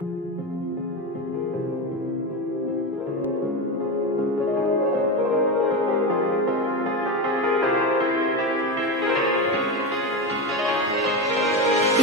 Your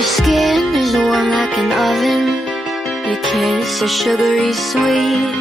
skin is warm like an oven. Your kiss is sugary sweet.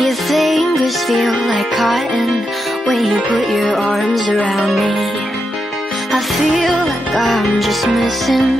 Your fingers feel like cotton When you put your arms around me. I feel like I'm just missing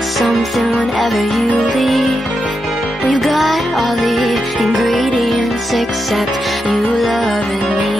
Something whenever you leave You got all the ingredients except you loving me.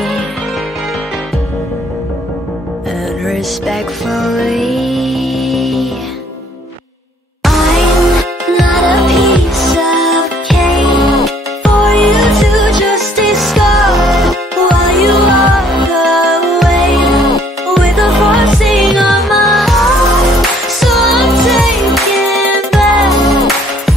And respectfully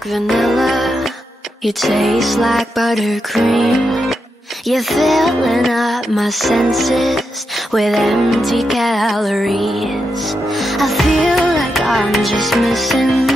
like vanilla. You taste like buttercream. You're filling up my senses with empty calories. I feel like I'm just missing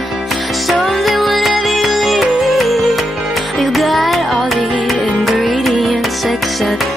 something whenever you leave. You got all the ingredients except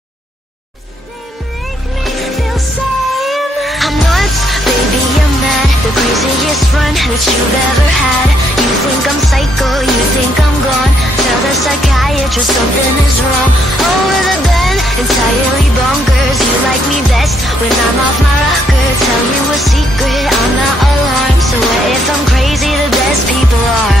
that you've ever had. You think I'm psycho, you think I'm gone. Tell the psychiatrist something is wrong. Over the bend, entirely bonkers. You like me best when I'm off my rocker. Tell you a secret, I'm not alarmed. So what if I'm crazy, the best people are?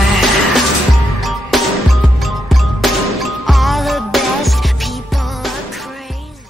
All the best people are crazy.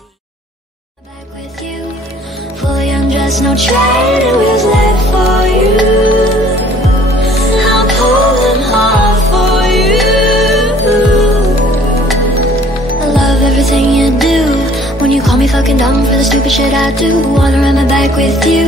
Back with you, fully undressed, no training wheels left for the stupid shit I do. Wanna run my back with you.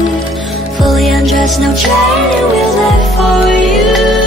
Fully undressed, no training wheels left for you.